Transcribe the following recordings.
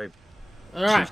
Right. Alright.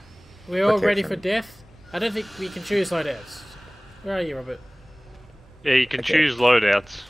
We're all ready for death. I don't think we can choose loadouts. Where are you, Robert? Yeah, you can Okay. choose loadouts.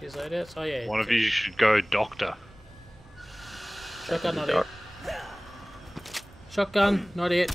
Choose loadouts? Oh yeah. One of you should go doctor. Shotgun, not it. Shotgun, not it.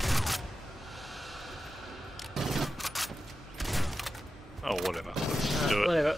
Oh, whatever. Let's Uh, do it. whatever.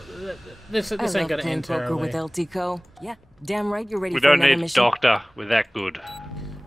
This, I this love ain't gonna playing end poker terribly. with LTCO. Yeah, damn right you're ready We for don't need mission. doctor. We're that good.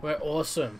We're awesome.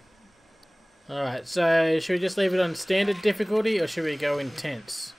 Alright, so should we just leave it on standard difficulty or should we go intense?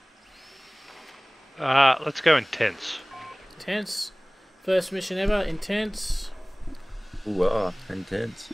Uh, let's go intense. Intense. First mission ever, intense. Ooh, ah, intense.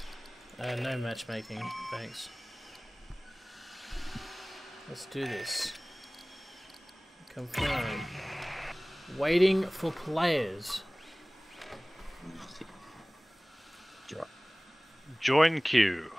Uh, no matchmaking, thanks. Let's do this. Confirm. Waiting for players. Join queue.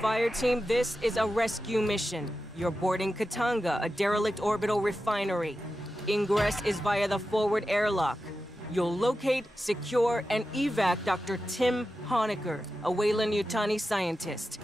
Fire team, this is a rescue mission. You're boarding Katanga, a derelict orbital refinery. Ingress is via the forward airlock. You'll locate, secure, and evac Dr. Tim Hoenikker, a Weyland Yutani scientist.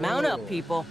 Mount Oh. up, people.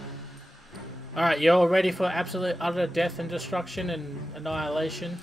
Alright, you all ready for absolute utter death and destruction and annihilation?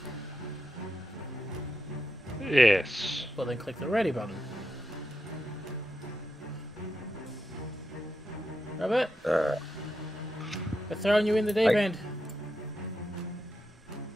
Yes. Well then click the ready button. Robert, Uh, we're throwing you in the deep I- end.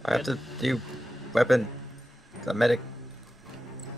I have to do weapon. The medic.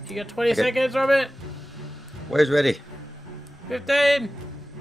You got 20 Okay. seconds, Robert! Where's ready? 15!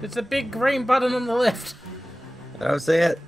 There's a big green button on the left. I don't see it.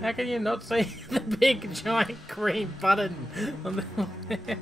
How can you not see the big giant green button on the left?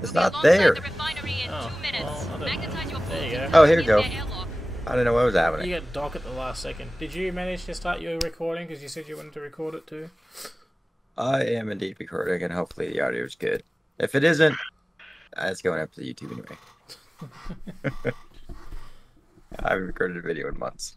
It's We'll not there. The refinery in Oh, two minutes. well, I don't know. Magnetize your There you go. Oh, here you in go. I don't know what was happening. You got dock at the last second. Did you manage to start your recording? Because you said you wanted to record it too. I am indeed recording, and hopefully the audio is good. If it isn't, uh, it's going up to YouTube anyway. I haven't recorded a video in months.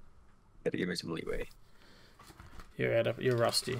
Gotta give me some leeway. You're out of, you're rusty.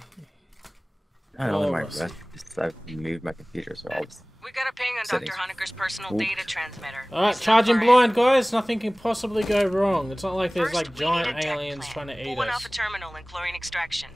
I don't know my Almost. rest. I've moved my computer, so I'll just We got a ping on Settings. Dr. Hoenikker's personal Oops. data transmitter. Alright, charging blind, guys. Nothing can possibly go wrong. It's not like there's First, like we need giant a tech aliens plan. trying to Pull eat one us. off a terminal and chlorine extraction.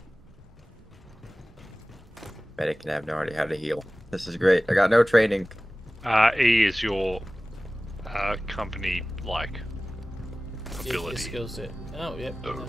medic and I have no idea how to heal. This is great. I got no training. Uh, E is your uh, company like Your- your ability. skill set. Oh, yep. Oh.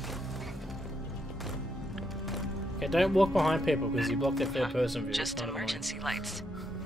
Okay, don't walk behind people because you block their third person view. Just It's kind annoying. emergency lights.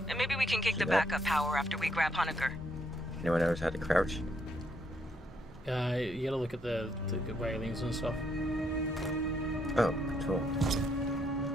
And maybe we can kick the Yeah. backup power after we grab Hoenikker. Anyone knows how to crouch? Uh, you gotta look at the, the railings and stuff. Oh, cool.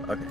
Okay.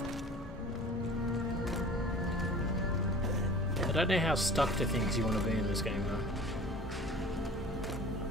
I don't know how stuck to things you want to be in this game though.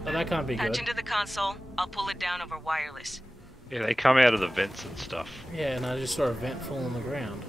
Oh, that can't be Patch good. into the console. I'll pull it down over wireless. Yeah, they come out of the vents and stuff. Yeah, and I just saw a vent fall on the ground.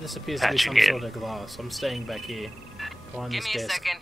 This appears to be some in. sort of glass. I'm staying back here. Behind Give this me a second.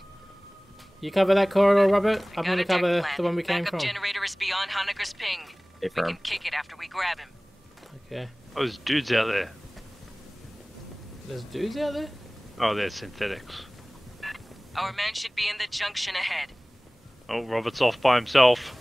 You cover that corridor, Robert? I'm gonna cover plan. the one we came Backup from. generator is beyond Hoenikker's ping. Hey, We can firm. kick it after we grab him. Okay. Oh, there's dudes out there. There's dudes out there? Oh, they're synthetics. Our man should be in the junction ahead. Oh, Robert's off by himself.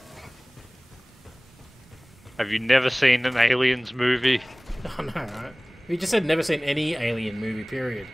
Have you never seen an Aliens movie? Oh no, right? We just said never seen any alien movie, period.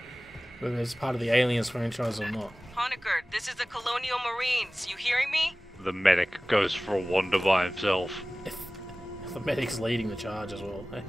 Whether it's part of the Aliens franchise or not. Hoenikker, this is the Colonial Marines. You hearing me? The medic goes for a wander by himself. The medic's leading the charge as well. eh?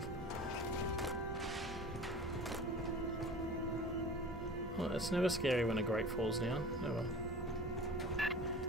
Well, it's never scary when a grate falls down. Oh well.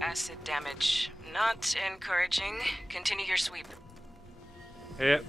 Acid damage. Not encouraging. Continue your sweep. Yep.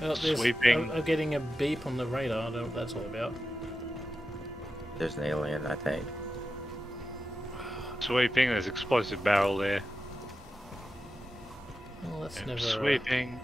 Well, Sweeping. I'm, I'm getting a beep on the radar. I don't know what that's all about. There's an alien, I think. Sweeping, there's explosive barrel there. Well, that's And never. sweeping.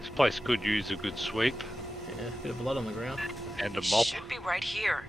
This place could use a good sweep yeah, bit of blood on the ground. and a mop. Should be right here.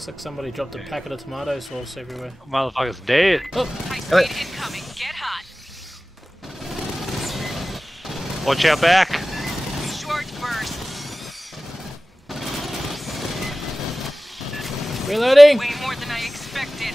Looks like somebody dropped a packet of tomato sauce everywhere. Motherfucker's dead. Oh, High speed incoming. Get hot. Watch out back. Short burst. Reloading! Way more than I expected.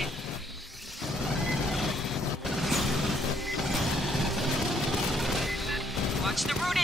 Watch the root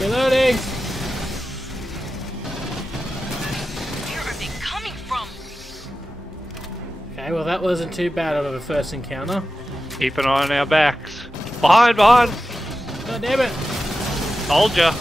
in. Reloading! That wasn't too bad out of a first encounter. Keep an eye on our backs. Behind, behind. God damn it! Told ya.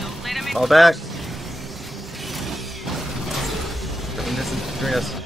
Don't let 'em in Fall back. Bring this between us.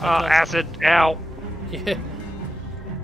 Oh, acid. Ow. Yeah.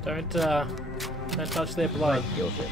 Don't uh don't touch their blood. Heal it.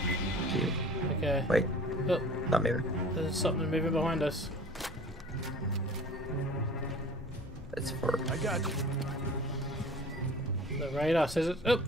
Heal. Okay. Wait, Oh, not maybe. there's something moving behind us. It's for. I got you. The radar says it. Oh.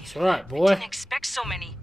It's alright, boy. Didn't expect so many.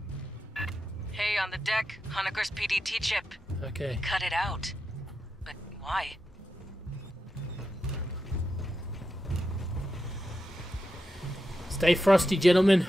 Hey, on the deck, Hoenikker's PDT chip. Okay. Cut it out. But why? Stay frosty, gentlemen.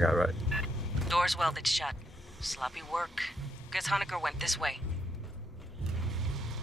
Yeah, right. Doors welded shut. Sloppy work. Guess Hoenikker went this way.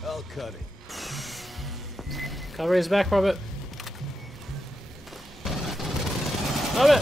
I'll cut it. Cover his back, Robert. Robert!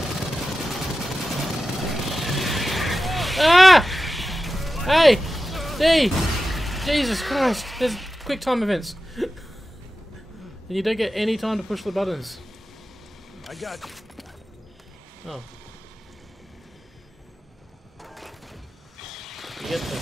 Ah! Hey! D! Jesus Christ! There's quick time events. and you don't get any time to push the buttons. I got you. Oh. You get the...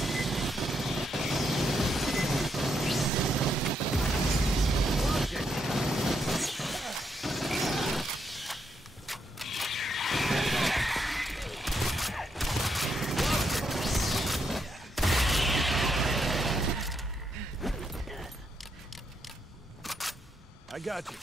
I got you.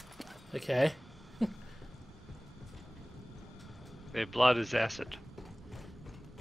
Okay. Their blood is acid.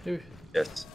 Ooh. Yes.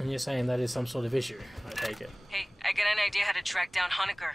And you're saying that is some sort of issue, I take it. Hey, I got an idea how to track down Hoenikker.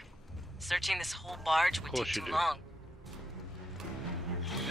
Searching this whole barge would Course take too do. long.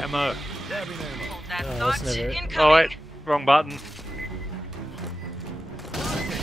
Ammo. Grabbing. Hold that Oh, thought. never- Incoming. Oh wait, wrong button.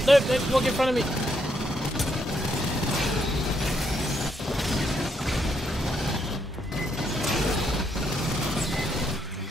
No, no, walk in front of me.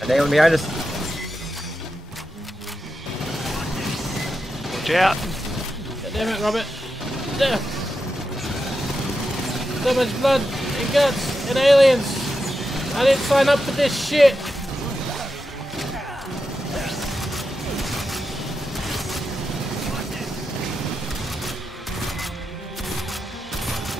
And they behind us. Watch out. God damn it, Robert. There. So much blood and guts and aliens. I didn't sign up for this shit.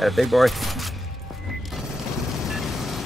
Got a big boy.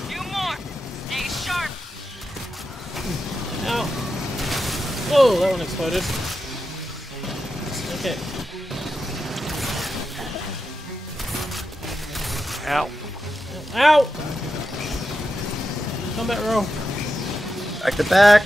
Few more. Stay sharp. Ow. Oh, that one exploded. Okay. Ow. Ow! Combat roll. Back to back.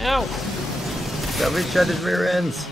Ow! Somebody shut his rear ends.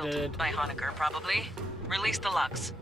Exits are skidded. sealed by Hoenikker, probably. Release the locks.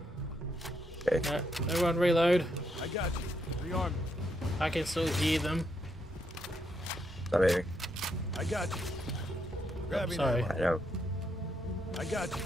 Okay. Alright, everyone reload. I got you. Rearm. I can still hear them. Not maybe. I got you. Grab Grabbing sorry. I know. I got you.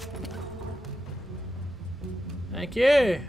Thank you!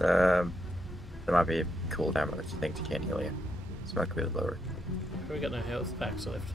Um, there might be a cooldown on those things you can't heal you. So might be lower. We got no health packs left.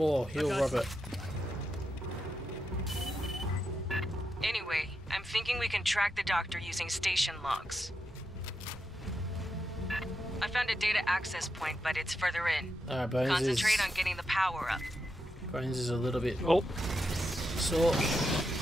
Four, heal got. Robert. Anyway, I'm thinking we can track the doctor using station logs. I found a data access point, but it's further in. Alright, Bones is, Concentrate on getting the power up. Bones is a little bit Oh, So,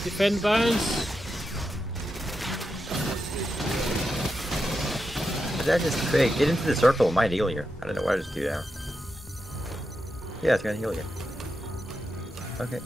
defend bones. But that just big. Get into the circle. It might heal you. I don't know why I just do that. Yeah, it's gonna heal you. Okay.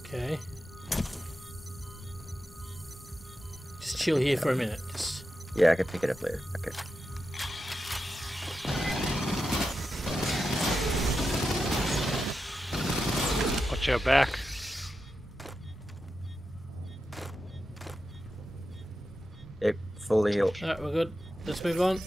Okay. Just chill here for a minute. Just Yeah, I can pick it up later. Okay. Watch your back. It fully healed. Alright, we're good. Let's move on.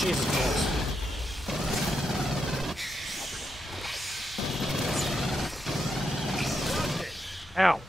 Jesus Christ. Ow.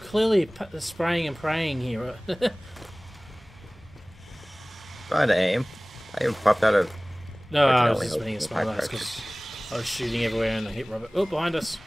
Clearly spraying and praying here. Trying to aim. I even popped out of. no, I was just being a with smart high ass because I was shooting everywhere and I hit Robert. Oh, behind us.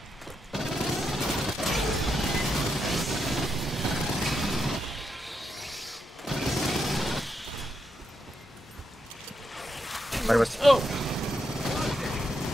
Was. Oh!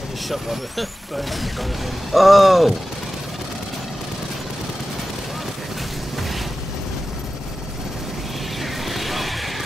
I just shot Robert. Bones in front of. Oh!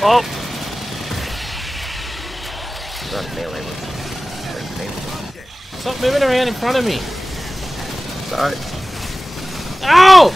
Oh! Not melee was. like, painful. Stop moving around in front of me! Sorry. Ow!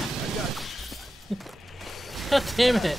God damn it.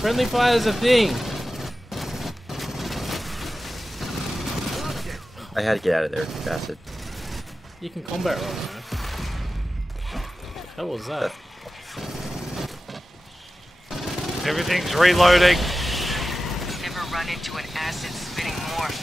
Friendly fire is a thing. I had to get out of there, bastard. You can combat roll now. The hell was that? Everything's reloading. Never run into an acid-spitting morph.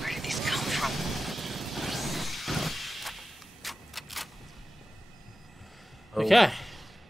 Where did these come from? Oh. Okay.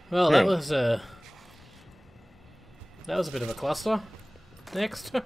Well, that Hey. was uh That was a bit of a cluster. Next.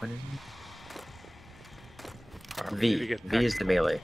What one is it? Alright, we need to V. V is the melee.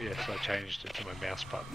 Yes, I changed it to my mouse button.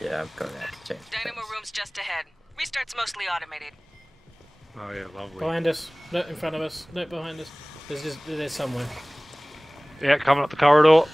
Yeah, I'm gonna have to change. Dynamo things. room's just ahead. Restart's mostly automated. Oh yeah, lovely. behind us. No, in front of us. No, behind us. There's just there's somewhere. Yeah, coming up the corridor.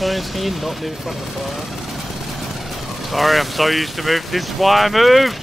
Bones, can you not move in front of the fire? Sorry, I'm so used to move. This is why I move.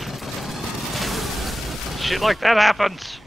Shit like that happens.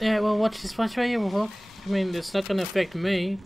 Yeah, well watch this watch where you walk. I mean it's not gonna affect me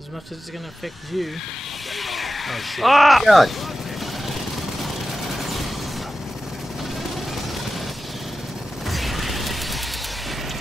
as much as it's gonna affect you. Oh shit. Ah! God!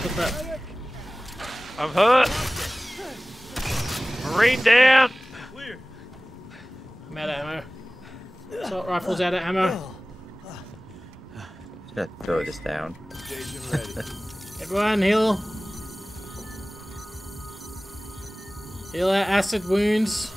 Look that. I'm hurt. Marine down. Clear. I'm out of ammo. Assault rifle's out of ammo. Just gonna throw this down. Everyone heal. Heal our acid wounds.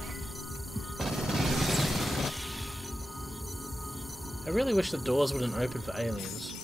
I really wish the doors wouldn't open for aliens.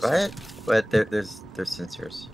What? But there, there's there's sensors.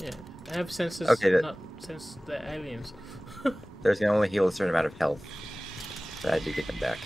Yeah, they have sensors, Okay, that- not sense they're aliens. There's gonna only heal a certain amount of health. But I do get them back.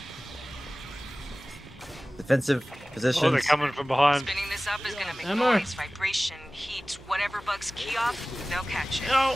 Defensive position Oh, they're coming from behind. Spinning this up is gonna make Ammo. noise, vibration, heat, whatever bugs key off, they'll catch it. No!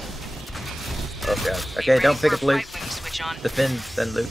oh god. Okay, ready don't pick up loot. fight switch on. Defend, then loot.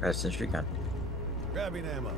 Got a sentry gun. Grabbing ammo.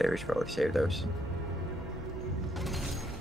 Yeah, we should probably save those.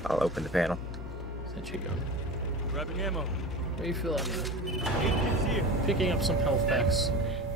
I'll open the panel. Sentry gun. Grabbing ammo. How do you feel like that? Agents here. Picking up some health packs.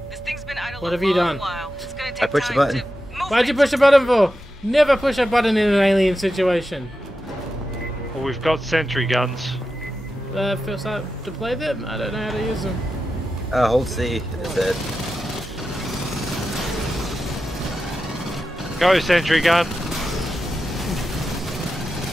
This thing's been idle What have you done? It's gonna take I pushed the button. Why'd you push the button for? Never push a button in an alien situation. Well, we've got sentry guns. Uh, first time to play them? I don't know how to use them. Uh, hold C, it said. Go, sentry gun.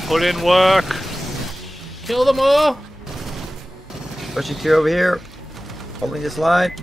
Put in work. Kill them all! Pushing two over here. Holding this line.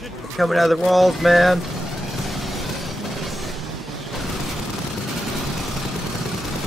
They're coming out of the walls, man.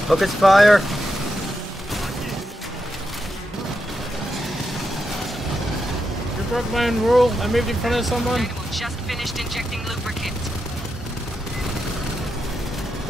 Focus fire. You broke my own rule. I moved in front of someone. Just finished injecting lubricant.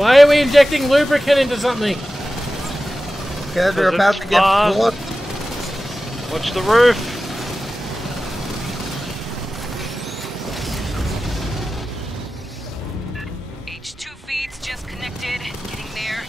Why are we injecting lubricant into something? Guys, we're about to get fun. blocked. Watch the roof. H2 feeds just connected. Getting there.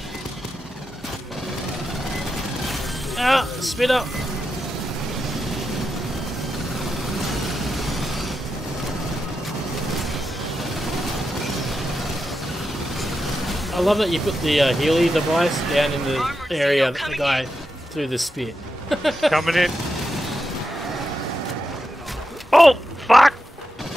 Ah, spit up. Love that you put the uh, Healy device down in the area Zeno that the guy in. threw the spit. Coming in. Oh, fuck!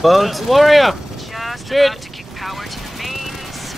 Bones. Uh, warrior! Just Shoot. about to kick power to the mains.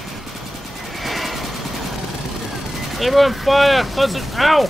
Everyone fire! Close it! Ow!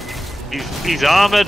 He's, he's armored.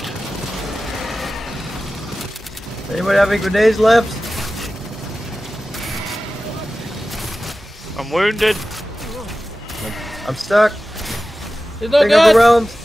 Anyone having grenades left? I'm wounded. I'm stuck. It's not Bring up the good! realms.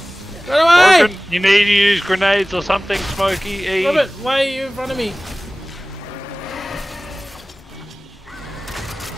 Run away! Morgan, you need to use grenades or something, Smokey. E. Robert, why are you in front of me?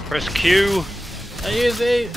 Press Q. I use it.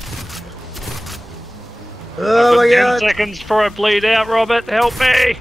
Oh I've got my 10 god. seconds before I bleed out, Robert. Help me.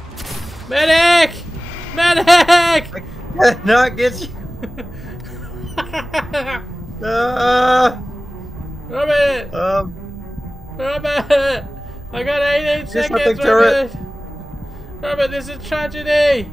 Medic! Medic! Not get you. Ah, Robert! um, Robert! I got 18 Just seconds, something to it. Robert! Robert, this is tragedy!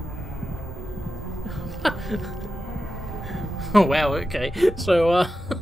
oh, wow, okay. So, uh...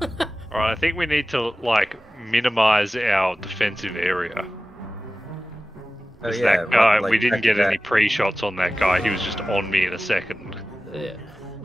Alright, I think we need to, like, minimize our defensive area. oh, 'Cause yeah, that guy, like, we didn't get any pre-shots on that guy. He was just on me in a second. yeah,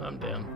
I'm down.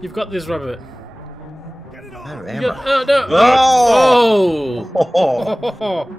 You've got this, Robert. Oh, You am got- I? oh, no! Oh! Oh! Oh,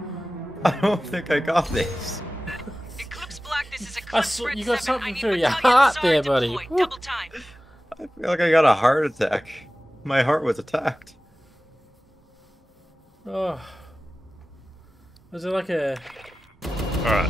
I don't think I got this. Eclipse Black, this is I Eclipse saw- you got something need through your battalion heart SAR there, buddy. Double time. I feel like I got a heart attack. My heart was attacked. Oh. Was it like a Alright.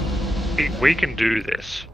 We- We can do this.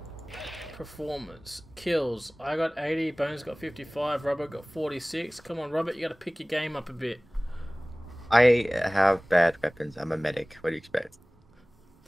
Performance? Kills. I got 80, Bones got 55, Robert got 46. Come on, Robert, you gotta pick your game up a bit. I have bad weapons. I'm a medic. What do you expect?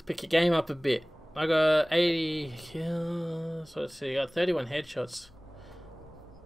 Pick your game up a bit. I got 80 kills. So let's see, I got 31 headshots.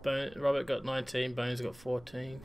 Bone, Robert got 19, Bones got 14.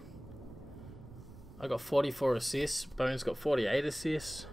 I got 44 assists, Bones got 48 assists.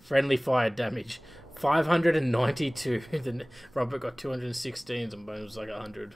Friendly fire damage 592. then Robert got 216 and Bones was like 100.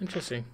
Interesting.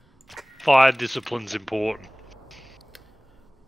Fire discipline's important.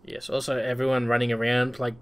Yes, also everyone running around like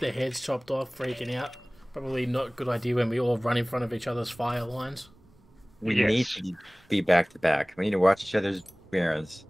their heads chopped off, freaking out. Probably not a good idea when we all run in front of each other's fire lines. We Yes. need to be back to back. We need to watch each other's mirrors.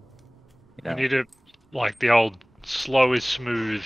You know, We need to, like, the old slow is smooth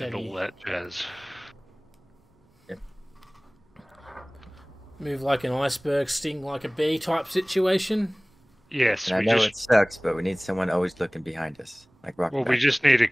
and all that jazz. Move like an iceberg, sting like a bee type situation. Yes, and I know just it sucks, but we need someone always looking behind us, like Rocket. well, we just need to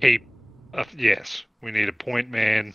keep. A, yes, we need a point man.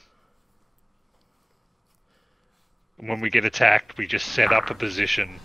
And when we get attacked, we just set up a position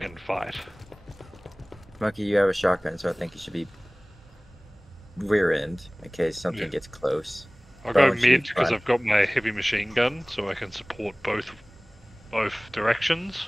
and fight. Monkey, you have a shotgun, so I think you should be rear end in case something Yeah. gets close. I'll go mid because. I've got my heavy machine gun, so I can support both both directions.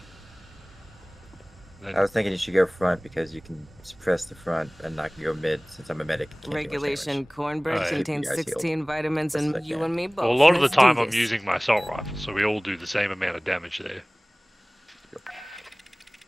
Then, I was thinking you should go front because you can suppress the front and I can go mid since I'm a medic. and can't do much Regulation damage. cornbread Alright. contains Keep you guys 16 vitamins, Best and I you can. and me both. well, a lot of the Let's do time I'm using my assault rifle, so we all do the same amount of damage there.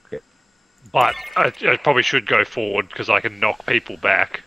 Okay. But I, I probably should go forward because I can knock people back,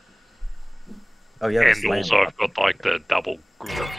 Oh yeah, and also I've got like the double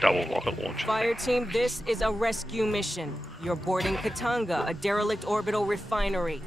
double rocket launcher. Fire team, this is a rescue mission. You're boarding Katanga, a derelict orbital refinery.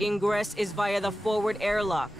Ingress is via the forward airlock.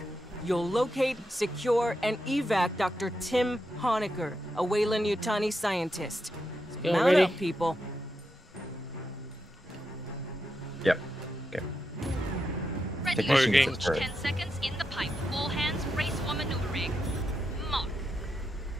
You'll locate, secure, and evac Dr. Tim Hoenikker, a Weyland Yutani scientist. Go Mount ready. up, people. Yep. Okay. Ready. Technician Okay. gets hurt. 10 seconds in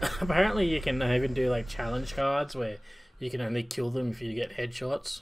Apparently, you can even do like challenge cards where you can only kill them if you get headshots.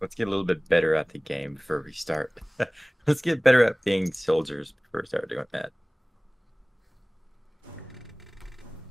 Let's get a little bit better at the game before we start. Let's get better at being soldiers before we start doing that.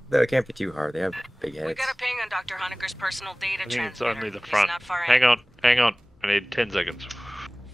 Though it can't be too hard. They have big heads. We got a ping on Dr. Hoenikker's personal data I think it's only the front. not far Hang ahead. on, hang on. I need 10 seconds.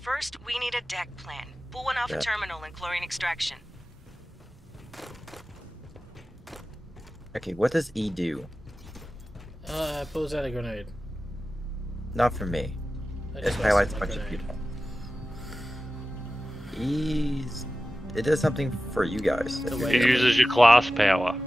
First, we need a deck plan. Pull one off Yeah. a terminal and chlorine extraction. Okay, what does E do? Uh, pulls out a grenade. Not for me. I It just highlights a lost my bunch of grenade. people. E's. It does something for you guys. The you're It uses your class power.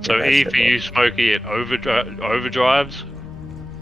So Yeah, E for you, Smokey, it overdri- overdrives.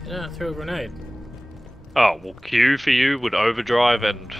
Yeah, threw a grenade. Oh, well, Q for you would overdrive, and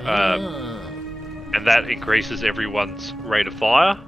Um, Ah. And that increases everyone's rate of fire.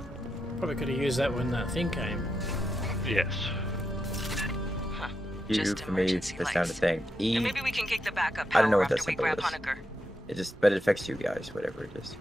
Probably could have used that when that thing came. Yes. You Just for me, emergency this kind of thing. E, And maybe we can kick the backup I don't know what after that we symbol is. Hoenikker. it just, but it affects you guys, whatever it is.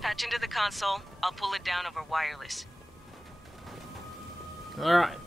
Patch into the console. I'll pull it down over wireless. Alright.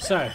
So,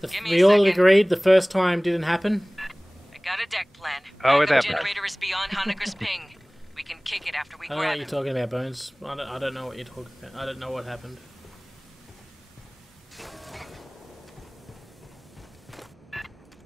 the, Give me we a all second. agreed the first time didn't happen. I got a deck plan. Oh, it Backup happened. generator is beyond Hoenikker's ping. We can kick it after we I don't know grab what you're talking about, Bones. I don't, I don't know what you're talking about. I don't know what happened.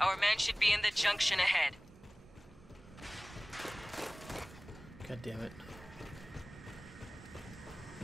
Our men should be in the junction ahead. God damn it.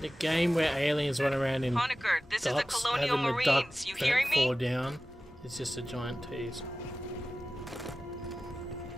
The game where aliens run around in Hoenikker, this is the ducks, Colonial having the duck Marines. You that hearing fall down is just a giant tease.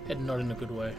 And not in a good way.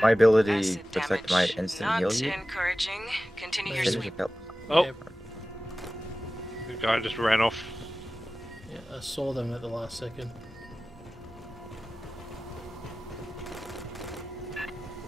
My ability Acid looks like my damage. instant Not heal you. encouraging. Continue your Maybe. Finish sweep. Oh, Yeah. the guy just ran off. Yeah, I saw them at the last second.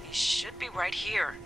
He should be right here.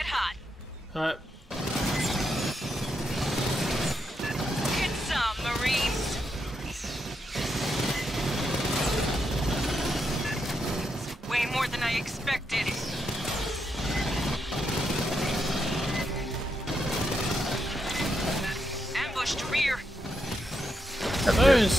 Get hot. Alright, Get some, Marines. Way more than I expected. Ambushed rear. That's good.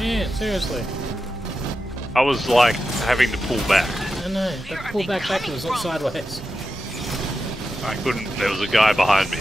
Man, seriously. I was like having to pull back. I know, but pull they back coming backwards, not sideways. I couldn't. There was a guy behind me.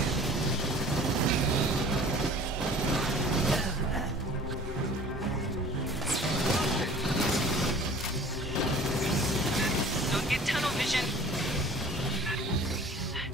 Don't get tunnel vision.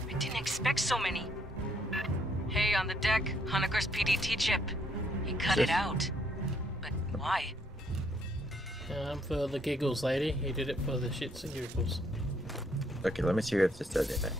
I didn't expect so many. Hey, on the deck, Hoenikker's PDT chip. He cut it out. But why? Um, for the giggles lady, he did it for the shits and giggles. Okay, let me see if this does anything.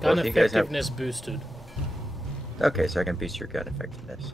Gun Well, if you guys have- effectiveness boosted. Okay, so I can boost your gun effectiveness.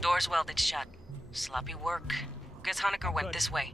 Doors welded shut. Sloppy work. Guess Hoenikker went this way.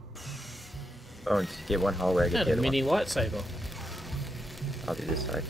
Oh, just get one hallway, I get Had the a other mini one. lightsaber. I'll do this side.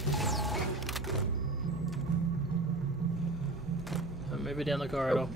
Uh, Maybe down the corridor. Isaac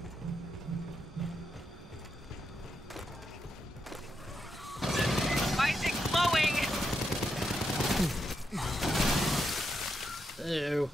Ew.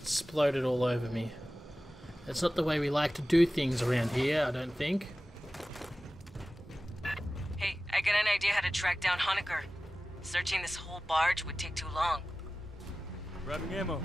Exploded all over me. That's not the way we like to do things around here, I don't think. Hey, I got an idea how to track down Hoenikker. Searching this whole barge would take too long. Grabbing ammo.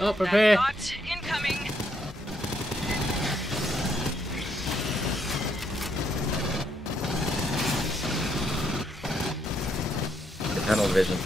Oh, prepare! thought incoming! Tunnel vision.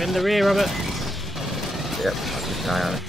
In the rear, Robert. Yep, I'll keep an eye on it.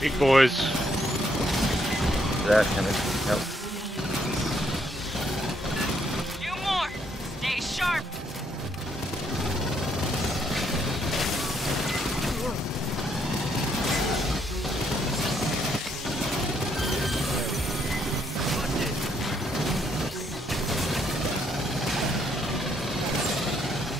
Big boys. That coming? Nope.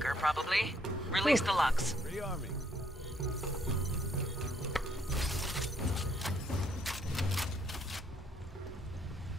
By probably. Release the locks. Rearming.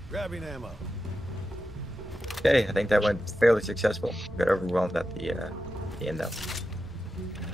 Grabbing ammo. Okay, I think that went fairly successful. Got overwhelmed at the uh, the end though.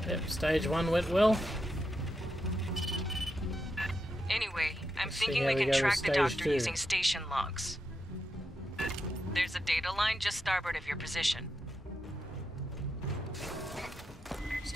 Yep, stage one went well. Anyway, I'm Let's thinking we we can go with track the doctor two. using station logs. There's a data line just starboard of your position.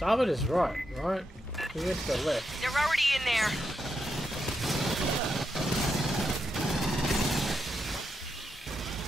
Starboard is right, right? We went to the left. They're already in there.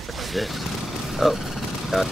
What's this? Oh, God.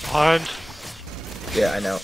Behind. Yeah, I know.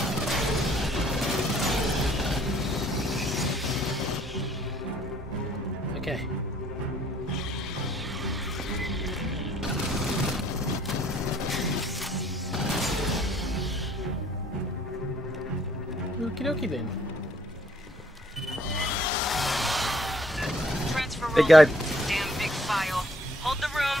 Transfer Big guy. Damn big file. Hold the room.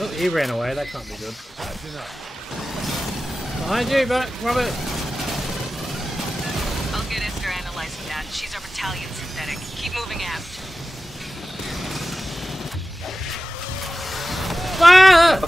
Oh, he ran away. That can't be good. Behind you, back, Robert. I'll get Esther analyzing that. She's our battalion synthetic. Keep moving aft. Ah!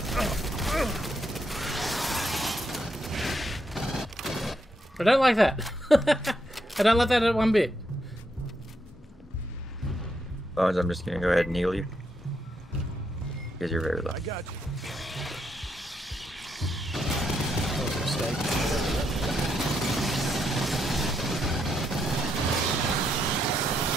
I don't like that. I don't like that at one bit. Bones, I'm just gonna go ahead and heal you. Because you're very low. I got you. That was a mistake.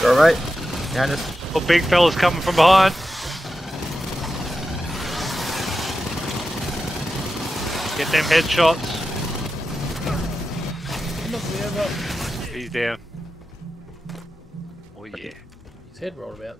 You alright? Behind us? Oh, big fella's coming from behind. Get them headshots. He's down. Head rolled about.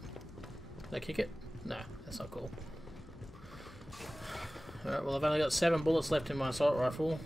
Did I kick it? No, that's not cool. Alright, well I've only got seven bullets left in my assault rifle.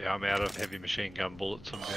Yeah, I'm out of heavy machine gun bullets. I'm down.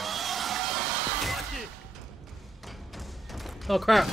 Oh crap!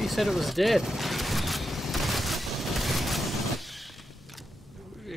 You said it was dead.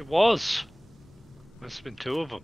It was. Must have been two of them.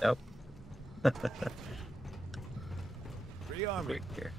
Nope. Rearming. Quick here.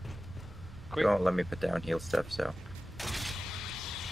Quick. You won't let me put down heal stuff, so.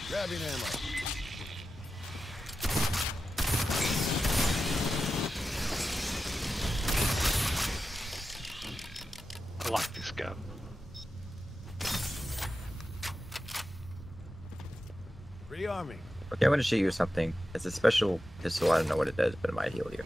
Grabbing ammo. I like this gun. Rearming. Okay, I'm gonna shoot you with something. It's a special pistol, I don't know what it does, but it might heal you.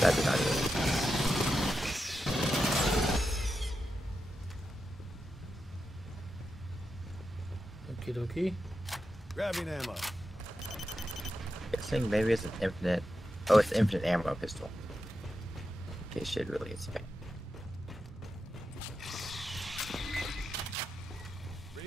That did not do it. Okie dokie. Grabbing ammo. Guessing maybe it's an infinite. Oh, it's infinite ammo pistol. Okay, shit really is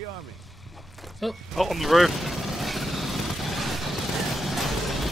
me. Rearming. Oh, on the roof.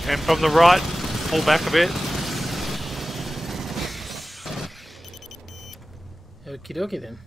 And from the right, pull back a bit. Okie dokie then.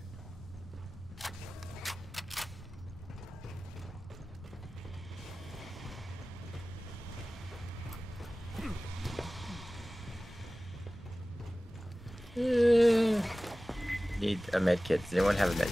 Uh, Need a med kit. Does anyone have a med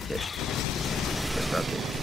kit? For Smokey.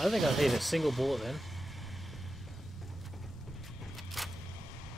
I think I need a single bullet then.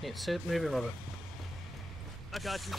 Yeah, sit moving, Robert. I got you.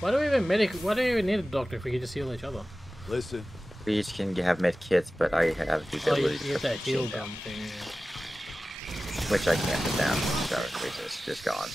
Why do we even medic? Why do we even need a doctor if we can just heal each other? Listen. We each can have med kits, but I have the Oh, you, ability you to get that put the shield heal down, gun thing. Yeah. Which I can't put down. It's just, just gone.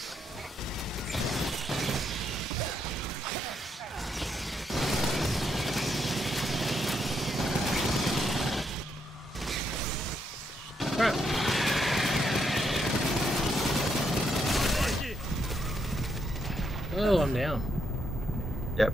Oh, I'm down. Yep.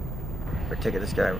We're taking this guy.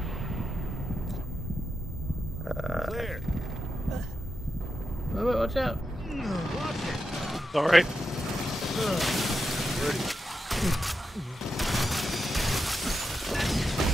Uh, Clear. Wait, wait, watch out. Alright.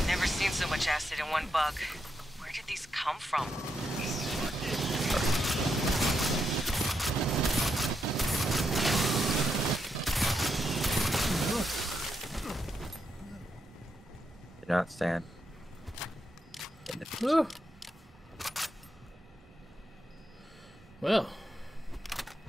Never seen so much acid in one bug. Where did these come from? do not stand. In the future. Whew. Well,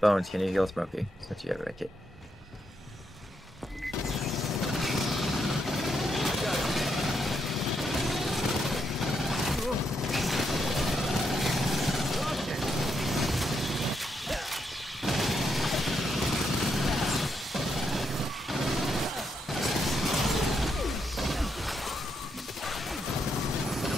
Bones, can you heal Smokey? Since you have a kit.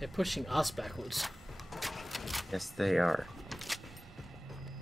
they're pushing us backwards. Yes, they are.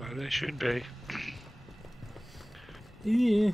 Well, they should be. Yeah.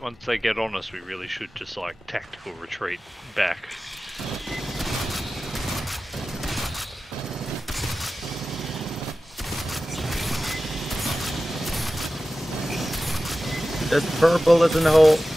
Once they get on us, we really should just like tactical retreat back. There's purple bullets in the hole.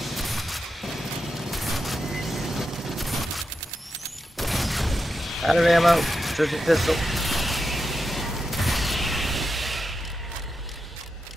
Out of ammo. Triple pistol.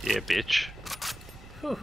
Yeah, bitch. Whew.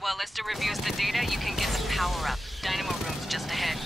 While Lister reviews the data, you can get the power up. Dynamo room's just ahead.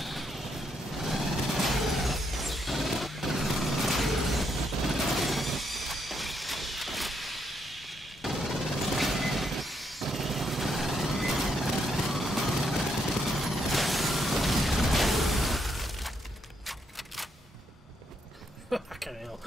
Fucking hell.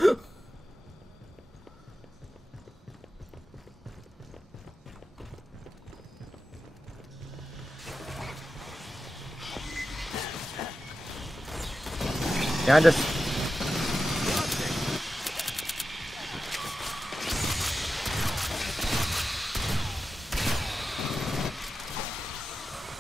Behind us.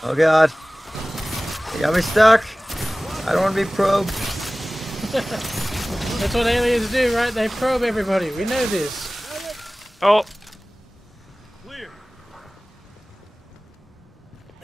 Oh god. They got me stuck. I don't want to be probed. That's what aliens do, right? They probe everybody. We know this. Oh! Clear.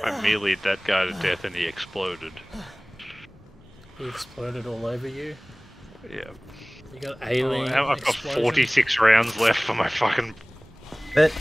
I mealeed that guy to death and he exploded. He exploded all over you. Yeah. You got Oh, alien. I've got 46 rounds left for my fucking. Bit.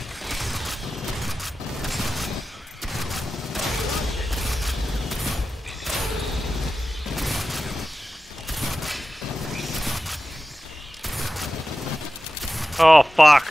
Oh fuck!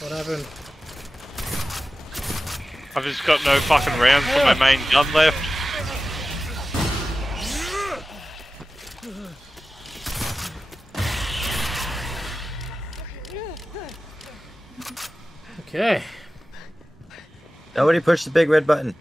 What happened? I've just got no fucking rounds for my main gun left. Okay. Nobody pushed the big red button.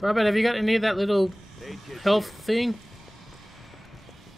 Robert, have you got any of that little health thing?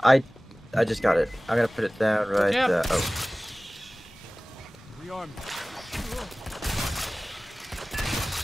I I just got it. I'm gonna put it down right Yep. there. Oh, Rearm.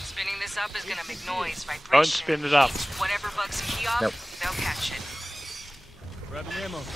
Spinning this up is gonna make noise, vibration. Don't spin it up. Whatever bugs key off, Nope. they'll catch it.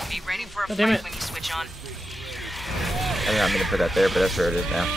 Be ready for a God damn fight it. when you switch on. hang on, I'm gonna put that there, but that's where it is now.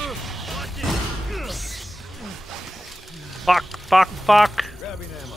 Fuck! Fuck! Fuck! Grabbing ammo.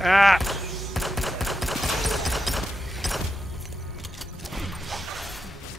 Ah!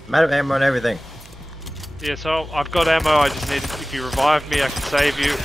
I'm out of ammo and everything. Yeah, so I've got ammo. I just need. If you revive me, I can save you.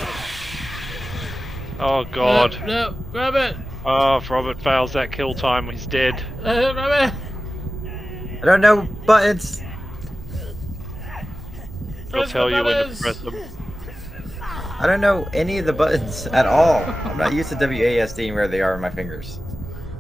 Oh god. No, no, Robert! Oh, if Robert fails that kill time, he's dead. Uh, Robert! I don't know buttons. I'll tell the you when to press them. I don't know any of the buttons at all. I'm not used to WASD and where they are in my fingers.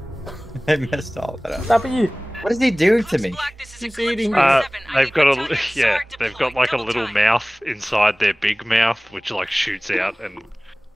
I messed all that up. Stop you! What is he doing to me? Black, this is He's eating. Uh, they've got a yeah, they've got like a little mouth inside their big mouth, which like shoots out and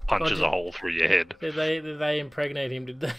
punches a hole through your head. Did they, did they impregnate him, did they?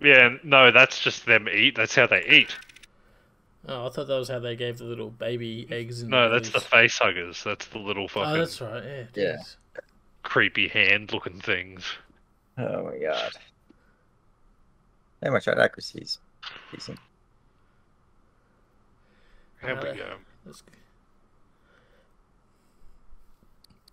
Yeah, no, that's just them eat. That's how they eat. Oh, I thought that was how they gave the little baby eggs in No, the that's the face huggers. That's the little fucking Oh, that's right, yeah. Yeah. Jeez. creepy hand-looking things. Oh my god. Hey, my shot accuracy is decent. There we Uh, go. That's good.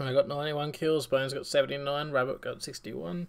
I got 91 kills, Bones got 79, Rabbit got 61.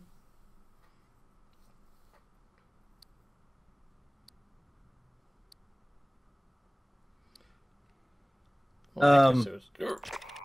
Um,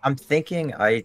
I'm thinking I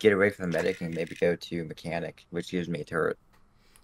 get away from the medic and maybe go to mechanic, which gives me a turret.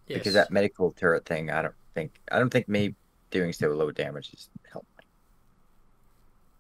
yes. Because that medical turret thing, I don't think I don't think me doing so low damage is help.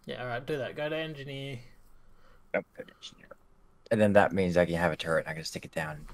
Yeah, alright, do that. Go to engineer. Nope, good engineer. And then that means I can have a turret. I can stick it down.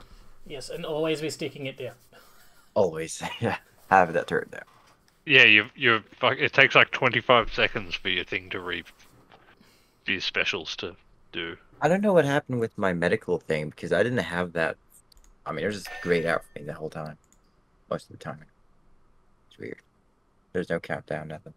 Yes, and always be sticking it down. Always, yeah, have that turret there. Yeah, you you fuck. It takes like 25 seconds for your thing to re, for your specials to do. I don't know what happened with my medical thing because I didn't have that. I mean, it was just grayed out for me the whole time, most of the time. It's weird. There's no countdown, nothing.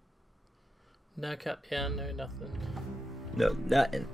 No cut down, no nothing. No, nothing.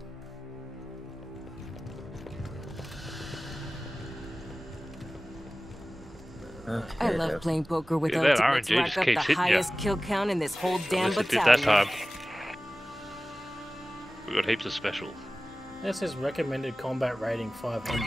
I love though. playing poker with Yeah, that ultimates. RNG Rack up the hitting ya. highest kill count in this whole damn Unless it did battalion. that time. We got heaps of specials. That says recommended combat rating 500.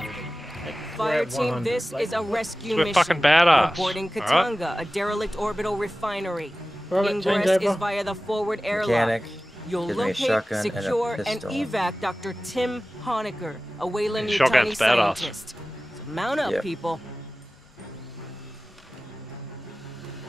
Like, Fire team, 100. this Like, is a rescue We're mission. fucking badass, We're boarding alright? Katanga, a derelict orbital refinery. Robert, Ingress is via the forward airlock. Mechanic. You'll gives locate, shotgun and secure, and, pistol. evac Dr. Tim Hoenikker, a Weyland Yutani Shotgun's badass. scientist. So mount up, Yep. people.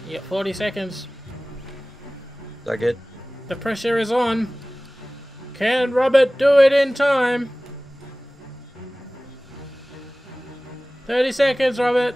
You got 40 seconds. Is that good? The pressure is on. Can Robert do it in time? 30 seconds, Robert.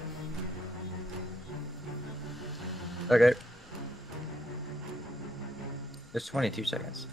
Okay. There's 22 seconds.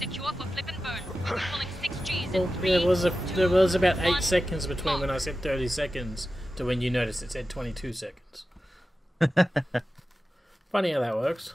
Secure for flip and burn. We're pulling six Gs Well, there was a there was about eight one. seconds between when I said 30 seconds to when you noticed it said 22 seconds. Funny how that works.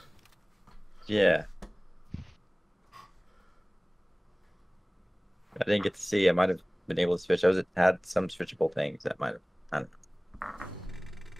Yeah. I didn't get to see. I might have been able to switch. I was had some switchable things that might have. I don't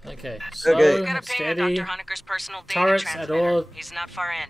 know. Okay, slow, Okay. Steady, Dr. Hoenikker's personal data Turrets at all- He's not far in.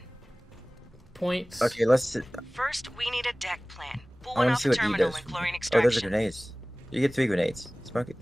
points. Okay, let's. sit- First, we need a deck plan. Pull I one want off to see the what he terminal does. and for me. Oh, those are grenades. You get three grenades. Smoke it.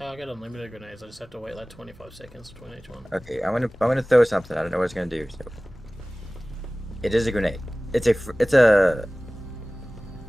Oh, I got unlimited grenades. I just have to wait like 25 seconds between each one. Okay, I'm gonna I'm gonna throw something. I don't know what it's gonna do. So. It is a grenade. It's a fr- it's a It's a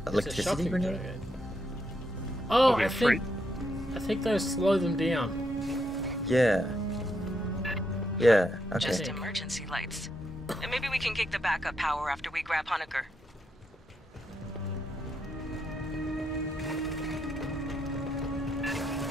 electricity shocking grenade. Oh, I free. think I think those slow them down. Yeah. Yeah. Okay. Just emergency lights. And maybe we can kick the backup power after we grab Hoenikker.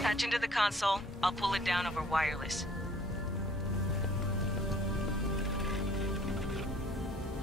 Patch into the console. I'll pull it down over wireless.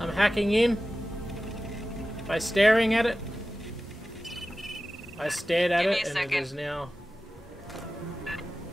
I'm hacking in by staring at it. I stared at Give it and it is now.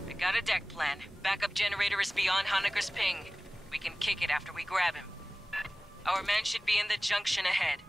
I got a deck plan. Backup generator is beyond Hoenikker's ping. We can kick it after we grab him. Our men should be in the junction ahead.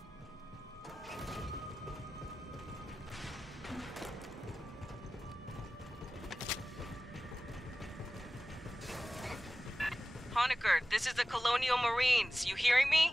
Hoenikker, this is the Colonial Marines. You hearing me?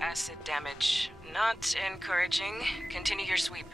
Acid damage. Not encouraging. Continue your sweep.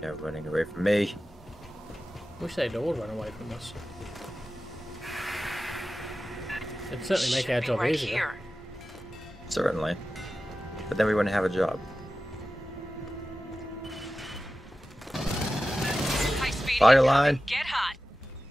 They're running away from me. Wish they'd all run away from us. It'd certainly make Should our job right easier. here. Certainly. But then we wouldn't have a job. High speed Fire line. Get hot.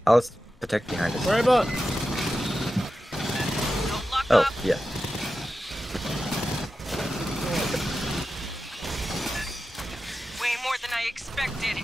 I'll s- protect behind us. Robot! Don't lock Oh, yeah. Way more than I expected.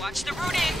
Watch the root in.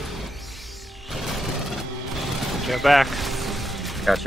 Get back. Got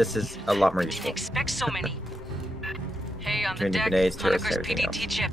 this is a lot more Didn't useful. expect so many. Hey, on the Community deck, grenades, turrets, Hoenikker's everything PDT chip.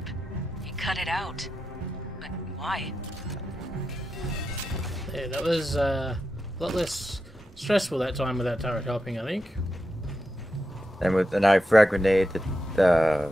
He cut it out. But why? Yeah, that was uh, a lot less stressful that time with that turret helping, I think. And with and I frag grenade that uh,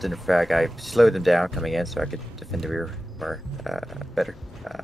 didn't frag, I slowed them down coming in so I could defend the rear more uh, better, uh,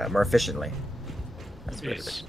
uh, more efficiently. That's what it Yes.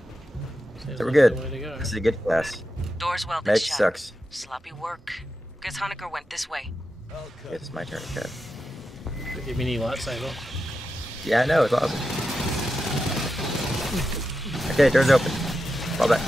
Is. Seems So we're good. the way to go. This is a good class. Doors welded Meg shut. sucks. Sloppy work. Guess Hoenikker went this way. Yeah, it's my turn to cut. With your mini lightsaber. Yeah, I know, it's awesome. Okay, door's open. Fall back.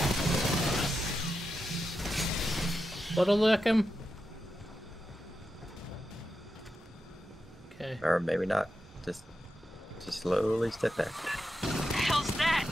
Bottle lurkum. Okay. Or maybe not. Just just slowly step back. What the hell's that?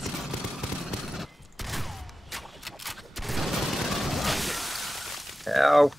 Ow!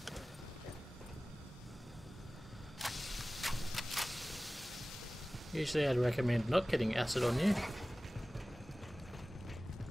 Usually I'd recommend not getting acid on you.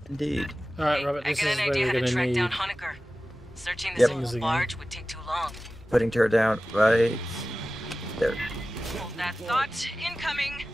Indeed. Alright, Hey, Robert, I this is an where idea we're how to gonna track need. down Hoenikker. Searching the Yep. single Things barge would take too long. Putting turret down right there. Hold that thought. Incoming.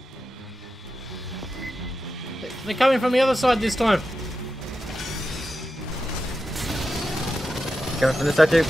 They're coming from the other side this time. Coming from this side too.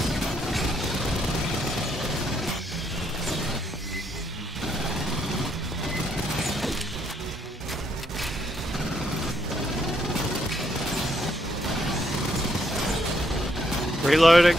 Reloading.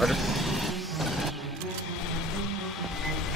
Roger.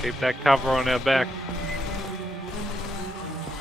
Keep that cover on our back.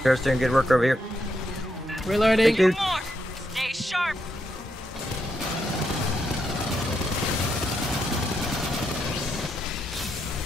Turret's doing good work over here. Reloading.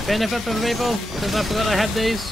Benefit for people, because I forgot I had these.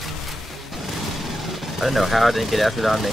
I don't know how I didn't get acid on me.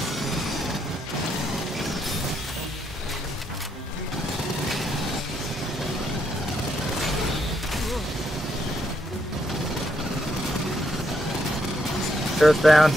Turret's down.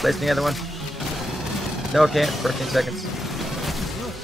Placing the other one. No, I can't. 14 seconds.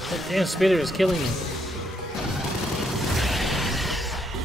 That damn spitter is killing me.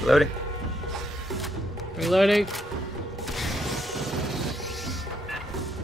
Loading. Reloading.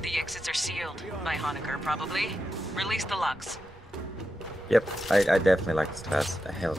The exits are sealed. By Hoenikker, probably. Release the locks. Yep, I, I definitely like this class. A hell of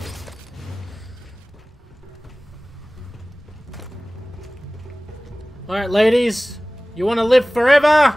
a Alright, ladies. You want to live forever?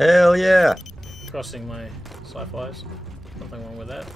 Hell yeah! Crossing my sci-fis. Nothing wrong with that.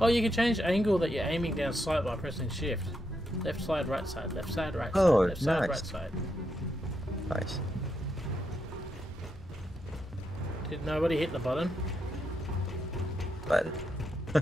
Oh, you can change angle that you're aiming down sight by pressing shift. Left side, right side, left side, right oh, side, Oh, left side, right side. Nice. Did nobody hit the button? Button. Oh,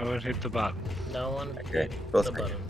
I won't hit the button. No one Okay, hit both the make it. button.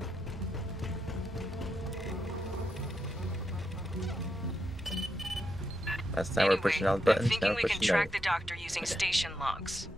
Last time we're pushing all the buttons, now thinking we're we can track no. the doctor using station logs.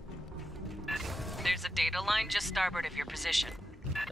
There's a data line just starboard of your position.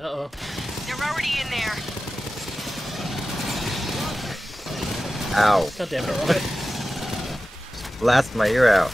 Uh-oh. They're already in there. Ow! God damn it, Robert. Blast my ear out.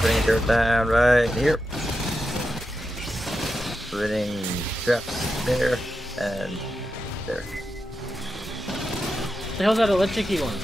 Putting dirt down right here. Putting traps there and there. the hell's that electric one?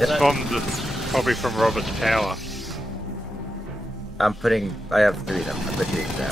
It's that- from the, probably from Robert's power. I'm putting. I have three of them. I put three down.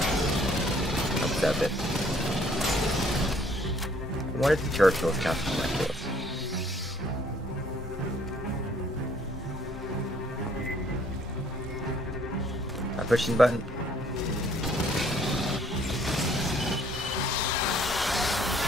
That's that bit. I wanted the Churchills count as my kills. I'm pushing the button.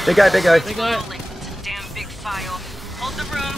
Big guy, big guy. Big guy. Rolling. It's a damn big file. Hold the room.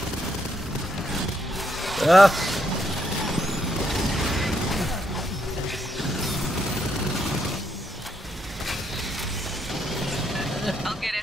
Ah!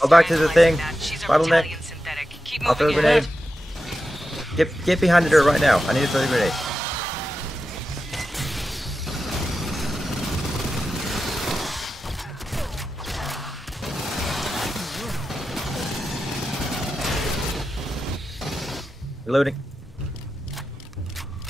I'll Go back to the thing. that. She's a Bottleneck. Synthetic. I'll throw a grenade. in. Get get behind the dirt right now. I need to throw the grenade. Reloading.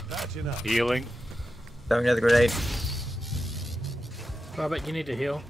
Patching up. Healing. Throwing another grenade. Robert, you need to heal.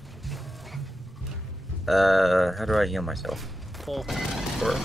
Uh, how do I heal myself? Fall. Or-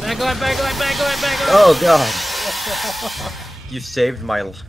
Bad guy, bad guy, bad guy, bad guy! Oh god! you saved my life.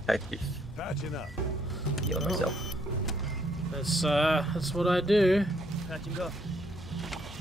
Patching up. Heal Oh. myself. That's, uh, that's what I do. Patching up.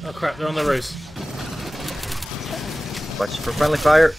Oh crap, they're on the roost. Watch for friendly fire.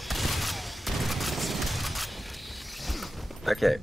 Okay,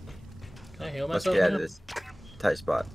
Can I heal myself? let's myself get out of this tight spot.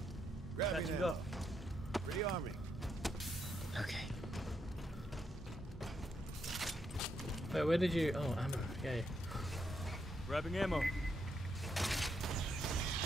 Patching up. Rearming. Okay. Wait, where did you... Oh, ammo. Yay. Grabbing ammo.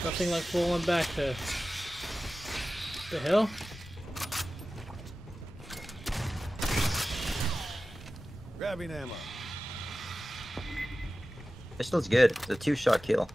Nothing like falling back there. The hell? Grabbing ammo. This Pistol's good. It's a two-shot kill.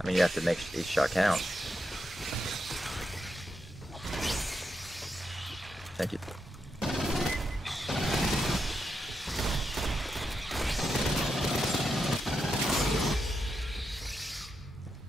I mean, you have to make each shot count. Thank you.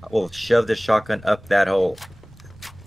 We'll shove the shotgun up that hole.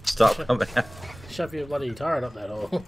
Stop coming out. Shove your bloody turret up that hole.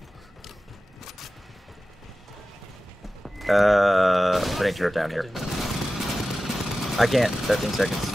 Uh, I'm putting turret down here. I can't. 13 seconds.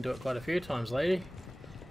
Into it quite a few times, lady.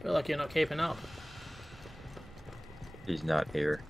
Feel like you're not keeping up. He's not here.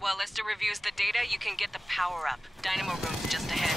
While Lester reviews the data, you can get the power up. Dynamo room's just ahead.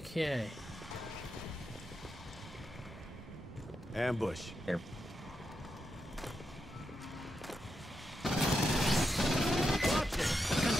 Okay. Ambush. Here.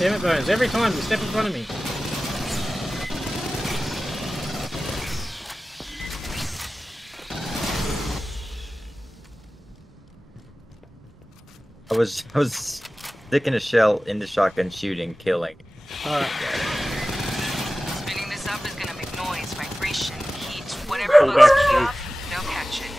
Damn it, Bones. Every time you step in front of me. I was I was sticking a shell into shotgun, shooting, killing. Alright. Spinning this up is gonna make noise, vibration, heat, whatever Pull back, to Steve. off, they'll catch it.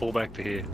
Pull back to here.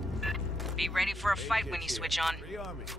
Be ready for a fight when you switch on. Rearming.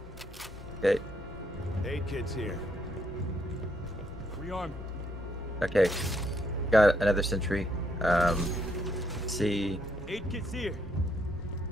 Okay. Aid kits here. Rearm. Okay, got another sentry. Um, see, Eight kits here.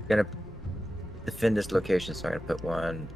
gonna defend this location, so I'm gonna put one,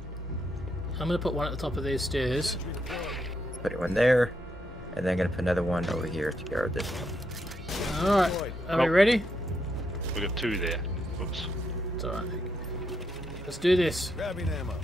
I'm gonna put one at the top of these stairs. Sentry deployed. put one there, and then I'm gonna put another one over here to guard this one. Alright, Deployed. are we Oh. ready? We got two there. Whoops. It's alright. Let's do this. Grabbing ammo.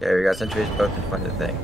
Okay, we got sentries both in front of the thing.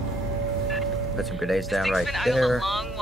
Put some grenades down right there, a long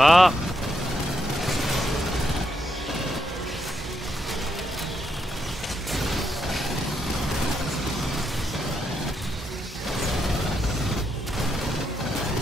up.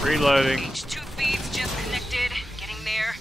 Reloading. H2 feeds just connected. Getting there.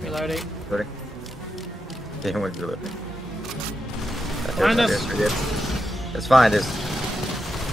Reloading. Ready? Okay, one reload. That Behind there's us. It's fine, this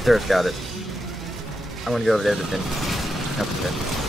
There's got it. I'm gonna go over there to defend. Help defend.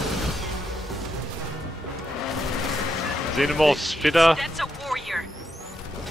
Xenomorph spitter. That's a warrior.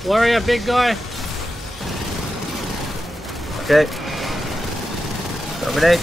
Warrior, big guy. Okay. Dominate.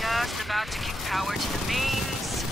Just about to kick power to the mains.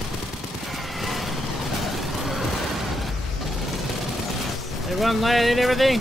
Everyone lay in everything.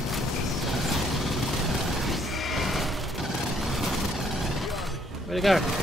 Where'd it go?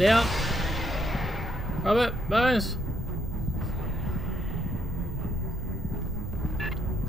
I'm down. Robert, Bones.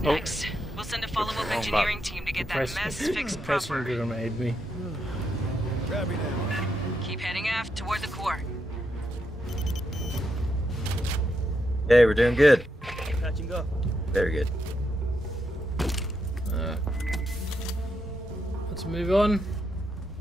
Thanks. We'll send a follow-up wrong engineering team to get that Press, mess fixed press proper. grenade me. Grabbing ammo. Keep heading aft toward the core. Okay, we're doing good. Patching up. Very good. Uh, let's move on.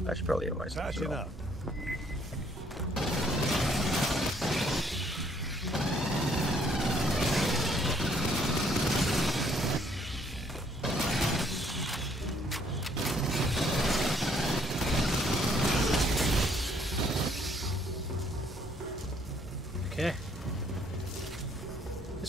I should probably get my stuff as Patching up.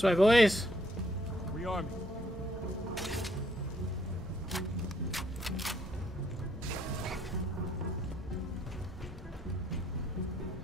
This way, boys. Rearming.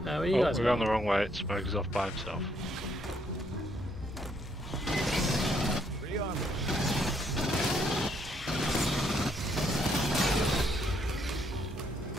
Uh, where you Oh, guys we're going going? the wrong way. Smoker's off by himself.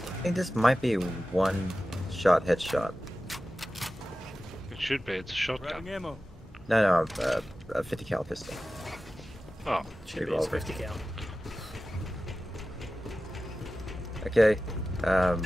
I think this might be one shot headshot. It should be. It's a shotgun. Grabbing ammo. No, no, uh, a 50 cal pistol. Oh, Should be it's revolver. 50 cal. Okay. Um,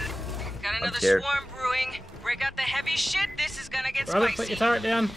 Got another swarm brewing. Break out the heavy shit. This is gonna get Robert, put your turret down.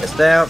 it's down.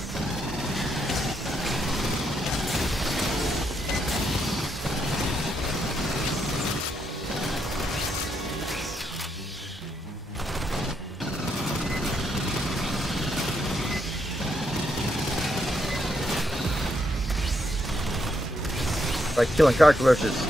Like killing cockroaches.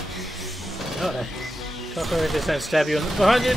Oh, no. Cockroaches don't stab you in the behind you.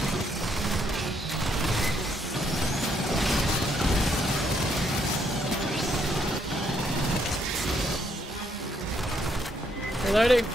Reloading.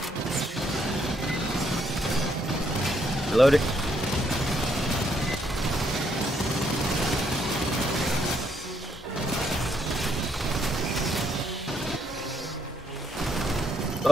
Reload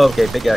Okay, big guy.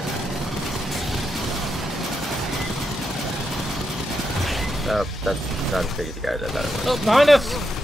Oh, that's not as big as the guy that that was. Oh, behind us!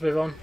Let's move on.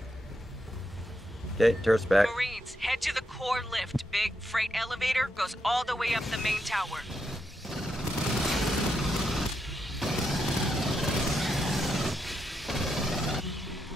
Okay, turret's back. Marines, head to the core lift. Big freight elevator goes all the way up the main tower.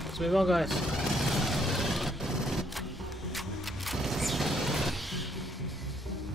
Let's move on, guys.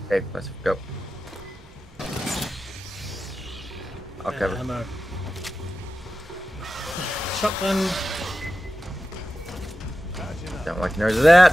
Okay, let's go. I'll Yeah, cover. ammo. Shotgun. Don't like noise of that.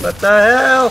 What the hell?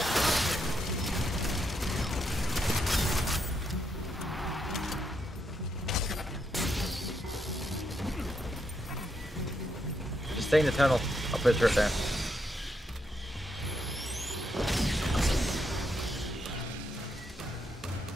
Just stay in the tunnel. I'll put down.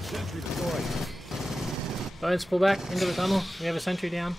Sentry deployed. Bones, pull back into the tunnel. We have a sentry down.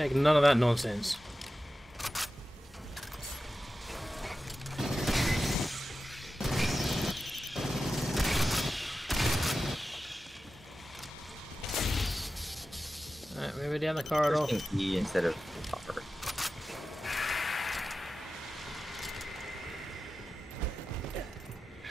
Take none of that nonsense. Alright, moving down the corridor. E instead of upper.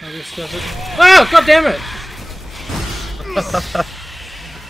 Oh, this does it. Oh, god damn it!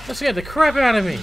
that get the crap out of me.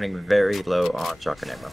Running very low on shotgun ammo.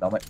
Helmet.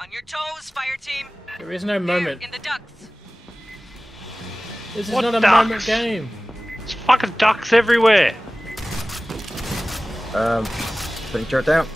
On your toes, fire team. There is no There, moment. in the ducts. This is What not a ducks? moment game. There's fucking ducks everywhere. Um, putting turret down.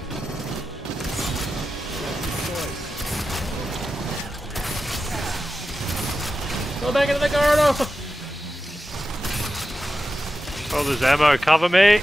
Oh, there's ammo. Cover me.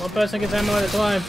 One person gets ammo at a time.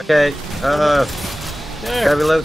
Okay, uh, There. gotta reload.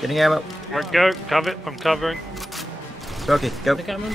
Getting ammo. Right, go. Cover. I'm covering. Smokey, go. They're coming.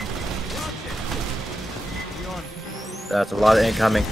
That's a lot of incoming.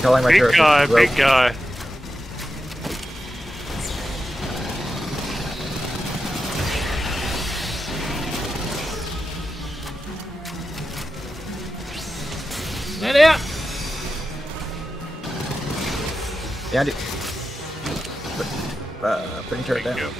I'm calling my Big guy. Rope. Big guy. Let out. Behind you. Put, uh, putting turret down. Go.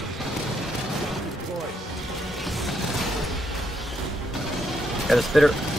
Got a spitter.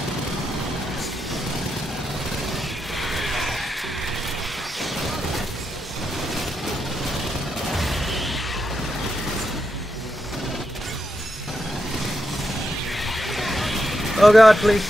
Oh god, please.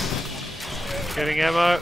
Getting ammo.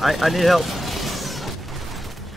I, I need help.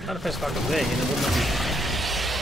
Trying to press fucking B and it wouldn't let me.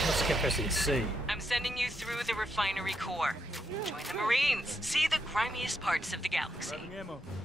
Must have kept pressing C. I'm sending you through the refinery core. Join the Marines. See the grimiest parts of the galaxy.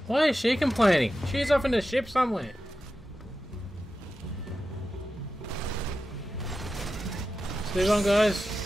Why is she complaining? She's off in the ship somewhere. Let's move on, guys.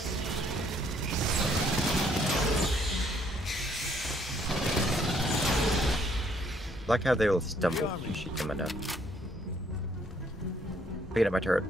Like how they will stumble when she coming up. Picking up my turret.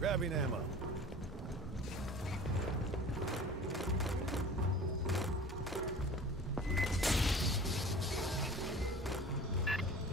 Grabbing ammo.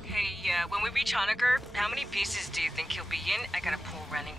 Hey, when we reach Hoenikker, how many pieces do you think he'll be in? I got a pool running.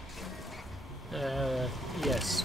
Uh, yes.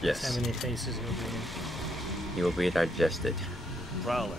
Yes. How many pieces he'll be in. He will be digested. Prowler.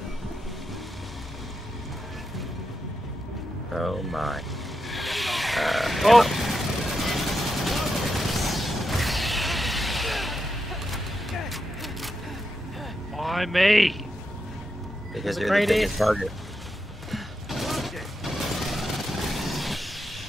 Oh my. Uh, oh! Why me? Because a you're the biggest target.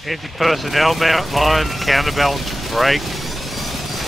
Anti-personnel mount line, counterbalance brake.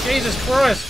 Jesus Christ!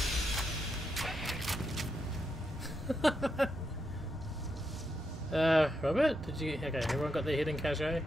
uh, Robert, did you? Okay, everyone got their hidden cache. Yeah,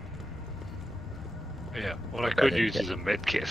what I could use is a med kit.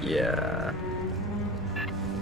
Yeah.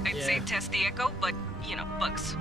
I'd Yeah. say test the echo, but, you know, bugs.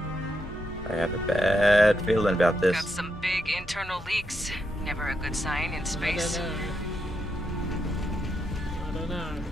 I have a bad feeling about this. Got some big internal leaks. Never a good sign in space. I don't know. I don't know.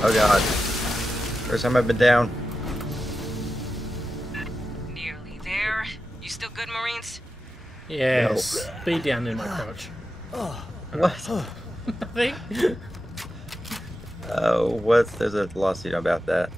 Oh god. First time I've been down. Nearly there. You still good, Marines? Yes. Be down in my crotch. What? I think. Oh, what's there's a lawsuit about that.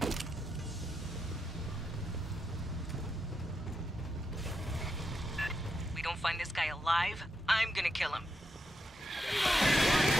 We don't find this guy alive, I'm gonna kill him.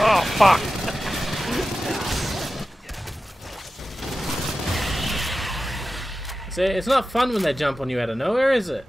Oh, fuck! See, it's not fun when they jump on you out of nowhere, is it?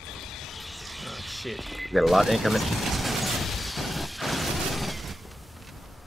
Oh shit. We got a lot incoming.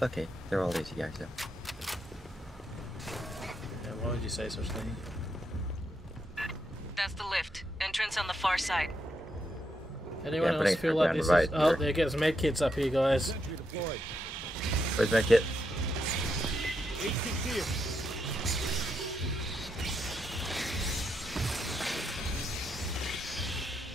Okay, they're all easy guys though. Yeah, why would you say such thing? That's the lift. Entrance on the far side. Anyone Yeah, else feel like this right is? Oh, here. there gets med kits up here, guys. Sentry deployed. Where's my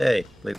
Hey, leave.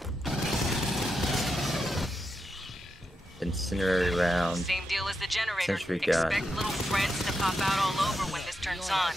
Incendiary round. Same deal as the generator. Sentry gun. Expect little friends to pop out all over when this turns on.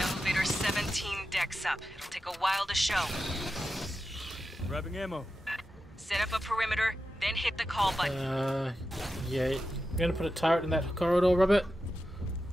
Elevator 17 decks up. It'll take a while to show. Grabbing ammo. Set up a perimeter, then hit the call button. Uh, yeah. You gonna put a turret in that corridor, Robert?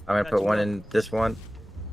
I'm gonna put one in this one,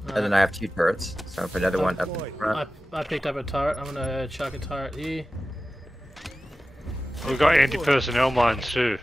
and then I have two turrets. So I'm put another one up in I, front. I picked up a turret. I'm gonna chuck a turret here. We've got anti-personnel mines too.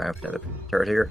I have another turret here.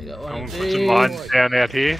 You got I'm gonna put some these. mines down out here.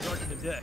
Charging the deck.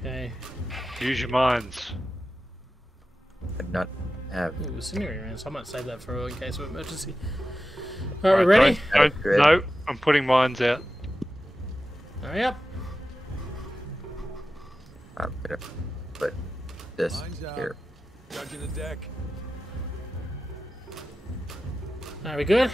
Okay. Use your mines. I do not have. Ooh, incendiary rounds. I might save that for in case of emergency. Alright, we ready? Don't, don't, no, I'm putting mines out. Hurry up. I'm gonna put this Mine's here. Charging the deck. Are we good?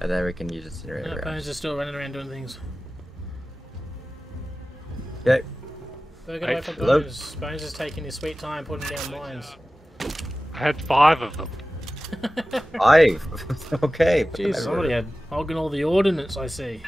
And then we can use incendiary No, rounds. Bones is still running around doing things. Okay. Burger Hey, away? Bones. Bones is taking his sweet time putting down mines. I had five of them. Five. okay. Jeez, somebody had hogging all the ordnance, I see.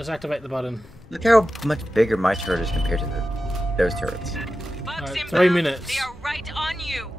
Let's activate the button. Look how much bigger my turret is compared to the, those turrets. Bugs Alright, inbound. three minutes. They are right on you.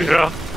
Yeah.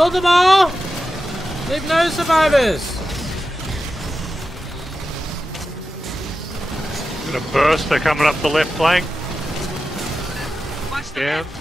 Kill them all! Leave no survivors! Gonna burst. They're coming up the left flank. Watch the Down.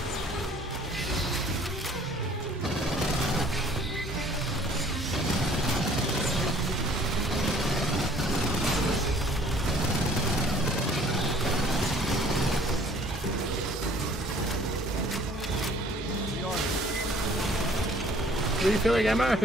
Refilling ammo.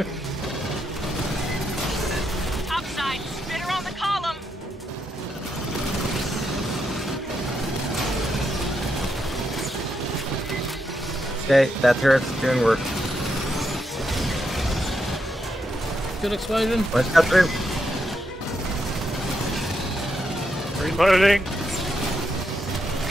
Topside, spitter on the column. Okay, that turret's doing work. Good explosion. Let's cut through. Reloading.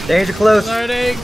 Danger close. Loading.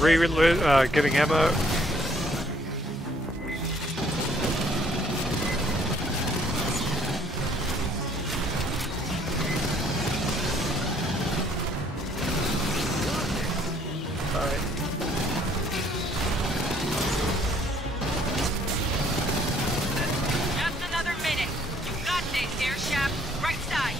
Reload. Uh, getting ammo.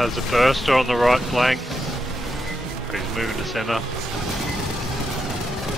There's a burster on the right flank. He's moving to center.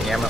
Ammo.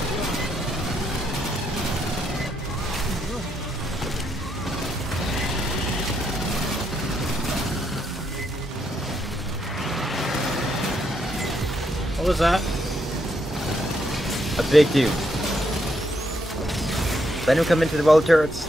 What was that? A big dude. Let him come into the wall turrets.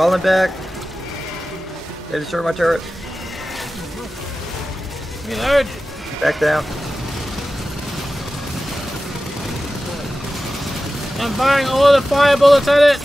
Falling back. They destroyed my turret. Reload. Back down. I'm firing all the fire bullets at it.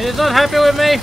It is not happy with me.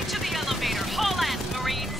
Into the elevator. Haul ass, Marines.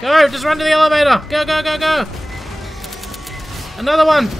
Go, just run to the elevator. Go, go, go, go. Another one.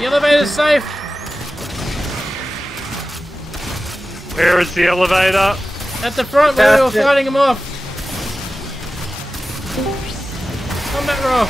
The elevator's safe. Where is the elevator? At the front where we were fighting them off. Combat roll.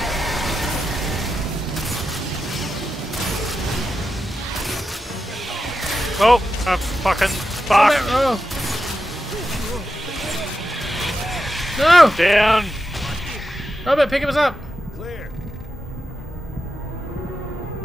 Oh, I'm fucking Combat fucked. roll. No! Down. Robert, pick us up.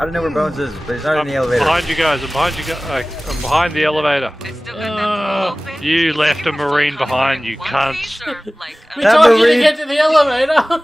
I don't know where Bones is, but he's not in I'm the elevator. behind you guys. I'm behind you guys. Uh, I'm behind the elevator. They still got that open? Uh, you left a Marine behind, you one cunts. piece or, like, We a- That told you to get to the elevator.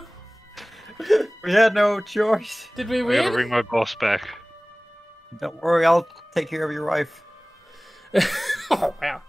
We had no choice. Did we I gotta bring my boss back. Don't worry, I'll take care of your wife. oh, wow.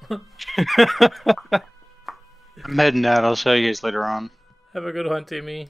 I'm heading out. I'll show you guys later on. Have a good one, Timmy.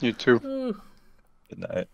You too. Ooh. Good night.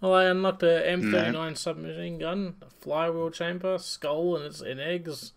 Well, I unlocked a M39 submachine gun, a flywheel chamber, skull, and it's in eggs.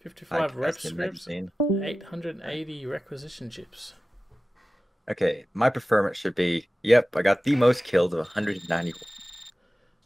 55 rep scripts, 880 requisition chips. Okay, my performance should be, yep, I got the most kills of 191.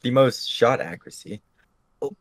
The most shot accuracy. Oh.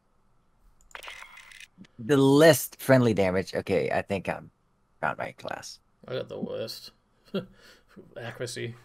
The least friendly damage. Okay, I think I'm found my class. I got the worst. Accuracy.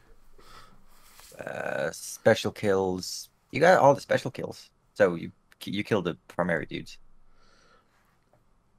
Uh, special kills. You got all the special kills. So you you killed the primary dudes.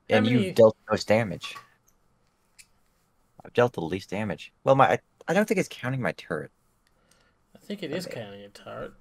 And you dealt the most damage. I've dealt the least damage. Well, my I, I don't think it's counting my turret. I think it is counting a turret.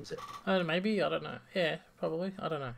Is it? I maybe, I don't know. Yeah, probably. I don't know.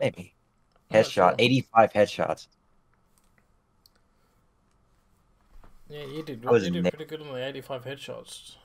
Maybe. Headshot. sure. 85 headshots. Yeah, you did, I was you did pretty good on the 85 headshots.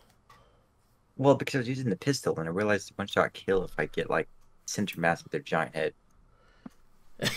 Well, because I was using the pistol and I realized one shot kill if I get like center mass with their giant head.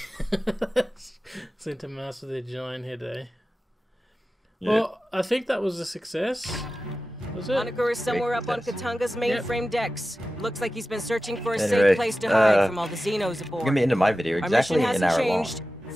center mass mouse with a giant head, eh? Yeah. Well, I think that was a success. Was it? Hoenikker is somewhere up on success. Katanga's Yep. mainframe decks. Looks like he's been searching for a Anyway, safe place to hide uh, from all the Xenos aboard. You're gonna be into my video exactly mission an hasn't hour long.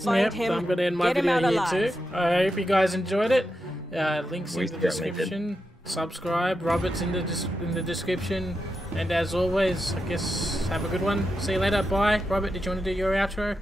Find yep, him, I'm gonna end my video here alive. too. I hope you guys enjoyed it. Uh, links We in the certainly did. description. Subscribe. Robert's in the dis- in the description. And as always, I guess have a good one. See you later. Bye. Robert, did you want to do your outro?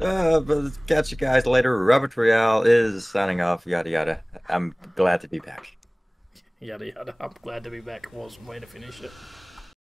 Uh, but catch you guys later. Robert Real is signing off. Yada yada. I'm glad to be back. Yada yada. I'm glad to be back. Was way to finish it.